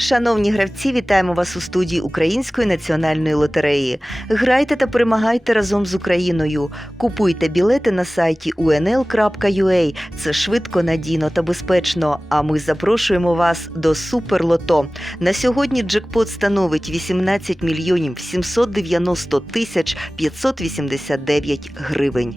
Шановні гравці, вітаємо вас у студії Української національної лотереї. Грайте та перемагайте разом з Україною. Купуйте білети на сайті unl.ua. Це швидко, надійно та безпечно. А ми запрошуємо вас до Суперлото. На сьогодні джекпот становить 18 мільйонів 790 тисяч 589 гривень.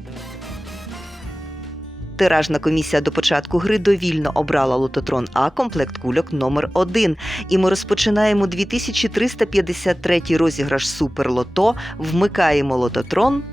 Тиражна комісія до початку гри довільно обрала лототрон А комплект кульок номер 1 І ми розпочинаємо 2353 розіграш Суперлото. Вмикаємо лототрон.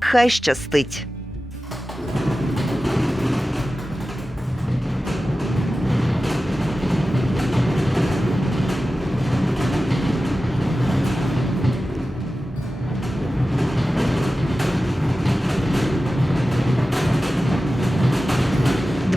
Хай щастить!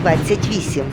Двадцять вісім.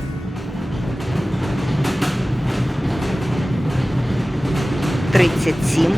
Тридцять сім.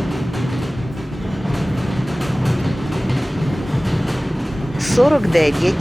Сорок дев'ять.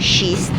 Шість.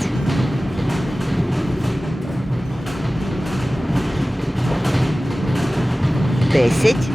Десять.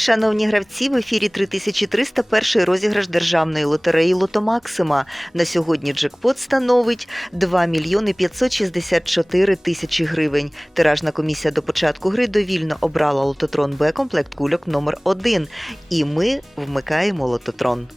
Шановні гравці, в ефірі 3301 розіграш державної лотереї Лотомаксима. На сьогодні джекпот становить 2 мільйони 564 тисячі гривень. Тиражна комісія до початку гри довільно обрала лототрон Б комплект кульок номер 1 І ми вмикаємо лототрон.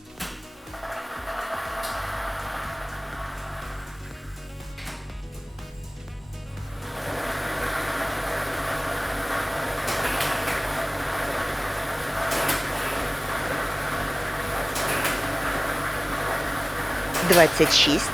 Двадцять шість,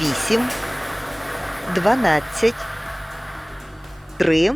вісім, дванадцять, три,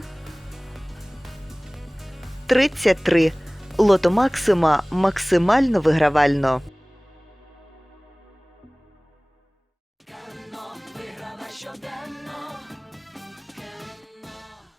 тридцять три. Лото Максима максимально вигравально.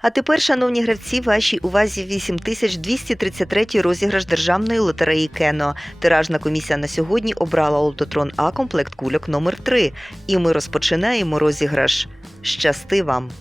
А тепер, шановні гравці, вашій увазі 8233 розіграш державної лотереї Кено. Тиражна комісія на сьогодні обрала лототрон А комплект кульок номер 3 І ми розпочинаємо розіграш. Щасти вам!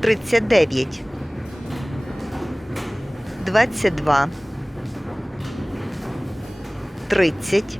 Тридцять дев'ять. Двадцять два. Тридцять.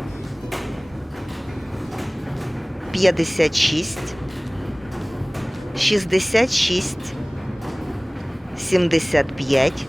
56, 66, 75,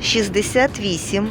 68,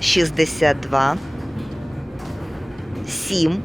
62, 7,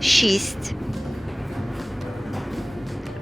6,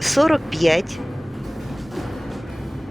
45,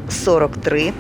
43,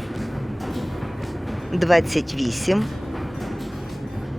28,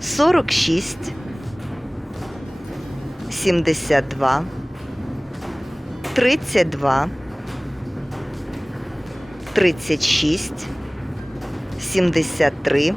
46, 72, 32, 36, 73,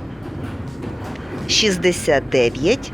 69,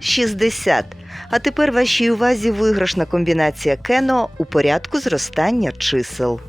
60. А тепер вашій увазі виграшна комбінація Кено у порядку зростання чисел.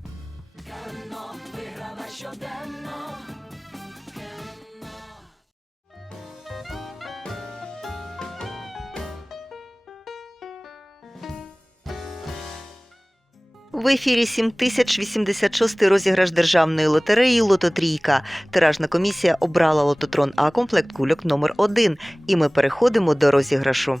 В ефірі 7086 розіграш державної лотереї Лототрійка. Тиражна комісія обрала лототрон А комплект кульок номер 1 І ми переходимо до розіграшу.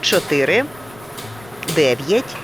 Чотири, дев'ять,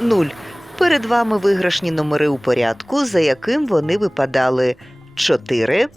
нуль. Перед вами виграшні номери у порядку, за яким вони випадали 4,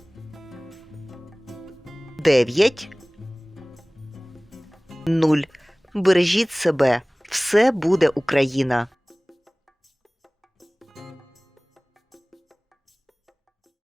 9, 0. Бережіть себе. Все буде Україна!